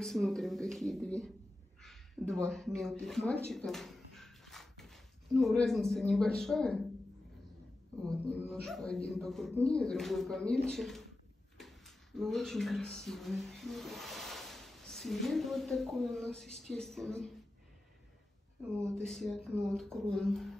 Смотрим, какие две, два мелких мальчика. Ну, разница небольшая. Вот, немножко один покрупнее, другой помельче. Но очень красивый. Свет вот такой у нас естественный. Вот, если окно откроем.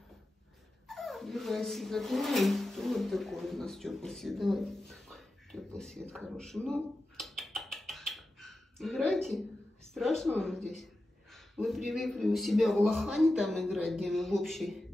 Либо если закроем, то вот такой у нас теплый свет. Давайте теплый свет хороший. Ну, играйте. Страшно вам здесь? Вы привыкли у себя в лохане там играть, где мы в общей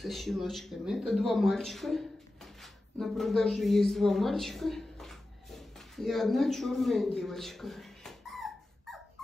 со щеночками. Это два мальчика. На продажу есть два мальчика и одна черная девочка.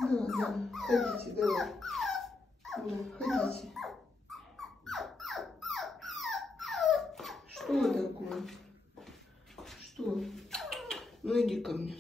Да, да, ходите, давай. Да, ходите. Что такое? Что? Ну иди ко мне.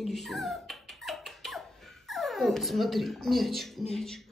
Иди сюда. Вот, смотри, мячик, мячик.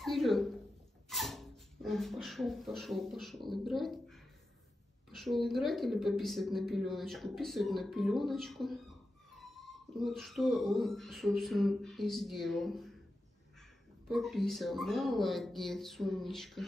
Вперед. Пошел, пошел, пошел играть. Пошел играть или пописать на пеленочку? Писать на пеленочку. Вот что он, собственно, и сделал. Пописал. Молодец, умничка.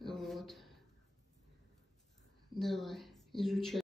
Вот. Давай, изучай.